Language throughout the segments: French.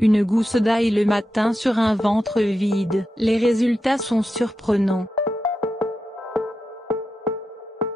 Une gousse d'ail le matin sur un ventre vide. Les résultats sont surprenants.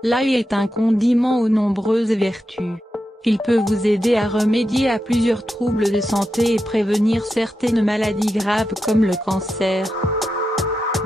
L'ail est un condiment aux nombreuses vertus. Il peut vous aider à remédier à plusieurs troubles de santé et prévenir certaines maladies graves comme le cancer.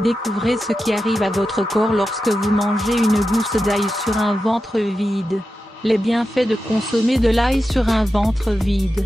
Découvrez ce qui arrive à votre corps lorsque vous mangez une gousse d'ail sur un ventre vide. Les bienfaits de consommer de l'ail sur un ventre vide.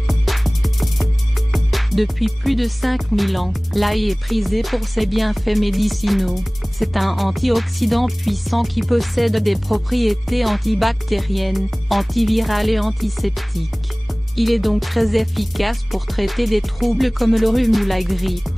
Depuis plus de 5000 ans, l'ail est prisé pour ses bienfaits médicinaux. C'est un antioxydant puissant qui possède des propriétés antibactériennes, antivirales et antiseptiques. Il est donc très efficace pour traiter des troubles comme le rhume ou la grippe.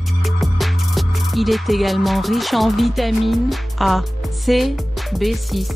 Il est également riche en vitamines A, C, B6,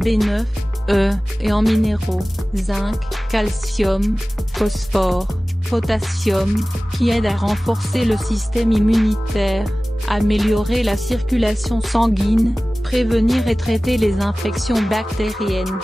B9, E, et en minéraux, zinc, calcium, phosphore, potassium, qui aident à renforcer le système immunitaire, améliorer la circulation sanguine, prévenir et traiter les infections bactériennes.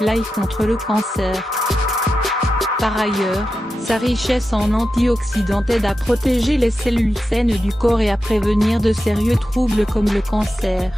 L'ail contre le cancer. Par ailleurs, sa richesse en antioxydants aide à protéger les cellules saines du corps et à prévenir de sérieux troubles comme le cancer.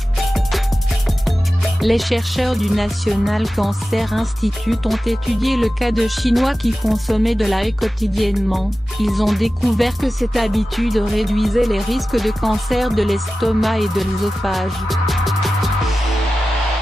Les chercheurs du National Cancer Institute ont étudié le cas de Chinois qui consommaient de l'ail quotidiennement, ils ont découvert que cette habitude réduisait les risques de cancer de l'estomac et de l'œsophage.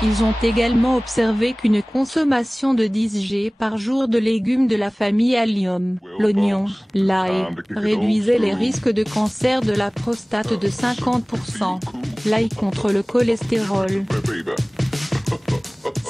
Ils ont également observé qu'une consommation de 10 g par jour de légumes de la famille allium, l'oignon, l'ail, réduisait les risques de cancer de la prostate de 50%. L'ail contre le cholestérol.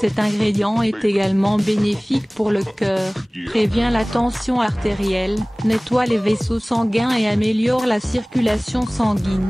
Cet ingrédient est également bénéfique pour le cœur, prévient la tension artérielle, nettoie les vaisseaux sanguins et améliore la circulation sanguine.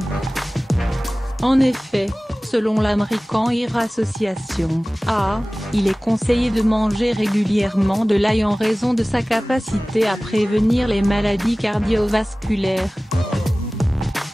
En effet, selon l'American Ear Association, A, il est conseillé de manger régulièrement de l'ail en raison de sa capacité à prévenir les maladies cardiovasculaires.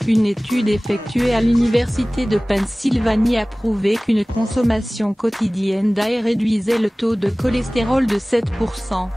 Une étude effectuée à l'Université de Pennsylvanie a prouvé qu'une consommation quotidienne d'ail réduisait le taux de cholestérol de 7%.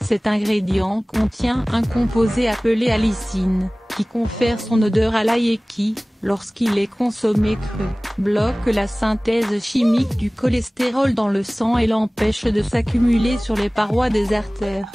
Cet ingrédient contient un composé appelé allicine, qui confère son odeur à l'ail et qui, lorsqu'il est consommé cru, bloque la synthèse chimique du cholestérol dans le sang et l'empêche de s'accumuler sur les parois des artères.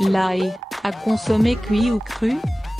L'ail, consommer cuit ou cru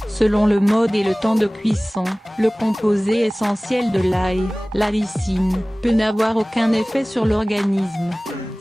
Selon le mode et le temps de cuisson, le composé essentiel de l'ail, la lysine, peut n'avoir aucun effet sur l'organisme.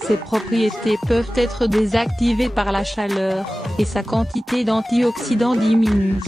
Ses propriétés peuvent être désactivées par la chaleur, et sa quantité d'antioxydants diminue.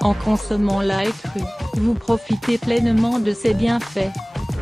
En consommant l'ail cru, vous profitez pleinement de ses bienfaits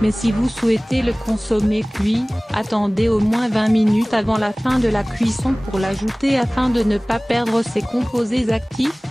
mais si vous souhaitez le consommer cuit, attendez au moins 20 minutes avant la fin de la cuisson pour l'ajouter afin de ne pas perdre ses composés actifs.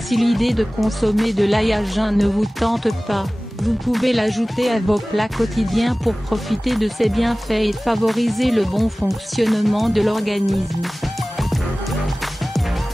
Si l'idée de consommer de l'ail à jeun ne vous tente pas, vous pouvez l'ajouter à vos plats quotidiens pour profiter de ses bienfaits et favoriser le bon fonctionnement de l'organisme.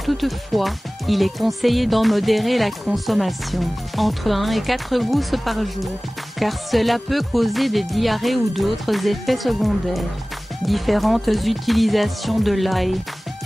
Toutefois, il est conseillé d'en modérer la consommation, entre 1 et 4 gousses par jour car cela peut causer des diarrhées ou d'autres effets secondaires. Différentes utilisations de l'ail.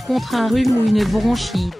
Contre un rhume ou une bronchite.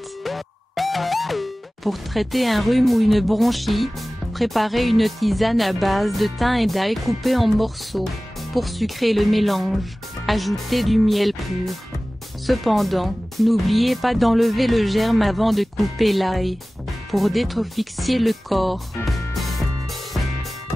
Pour traiter un rhume ou une bronchite, préparez une tisane à base de thym et d'ail coupé en morceaux. Pour sucrer le mélange, ajoutez du miel pur. Cependant, n'oubliez pas d'enlever le germe avant de couper l'ail. Pour détrophixier le corps.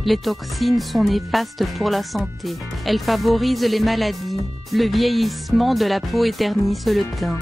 Les toxines sont néfastes pour la santé, elles favorisent les maladies, le vieillissement de la peau et ternissent le teint.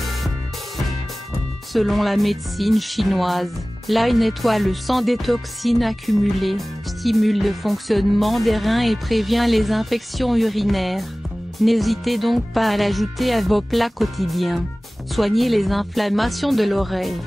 Selon la médecine chinoise, l'ail nettoie le sang des toxines accumulées, stimule le fonctionnement des reins et prévient les infections urinaires. N'hésitez donc pas à l'ajouter à vos plats quotidiens. Soignez les inflammations de l'oreille.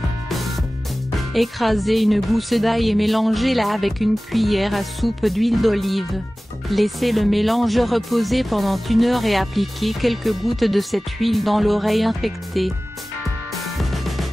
Écrasez une gousse d'ail et mélangez-la avec une cuillère à soupe d'huile d'olive. Laissez le mélange reposer pendant une heure et appliquez quelques gouttes de cette huile dans l'oreille infectée.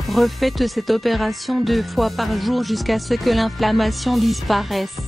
Refaites cette opération deux fois par jour jusqu'à ce que l'inflammation disparaisse.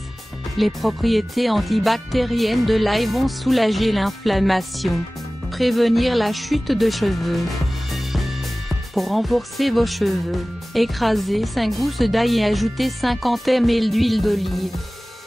Les propriétés antibactériennes de l'ail vont soulager l'inflammation. Prévenir la chute de cheveux. Pour renforcer vos cheveux, écrasez 5 gousses d'ail et ajoutez 50 ml d'huile d'olive.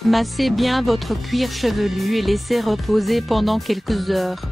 Massez bien votre cuir chevelu et laissez reposer pendant quelques heures.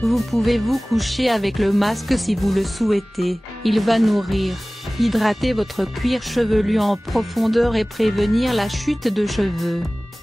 Vous pouvez vous coucher avec le masque si vous le souhaitez, il va nourrir, hydrater votre cuir chevelu en profondeur et prévenir la chute de cheveux.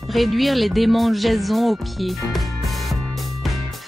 Réduire les démangeaisons aux pieds.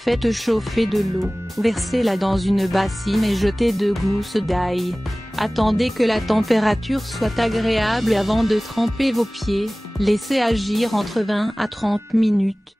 Faites chauffer de l'eau, versez-la dans une bassine et jetez deux gousses d'ail. Attendez que la température soit agréable avant de tremper vos pieds, laissez agir entre 20 à 30 minutes.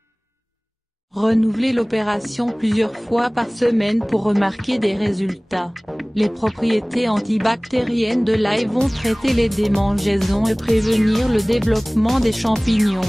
Renouvelez l'opération plusieurs fois par semaine pour remarquer des résultats. Les propriétés antibactériennes de l'ail vont traiter les démangeaisons et prévenir le développement des champignons.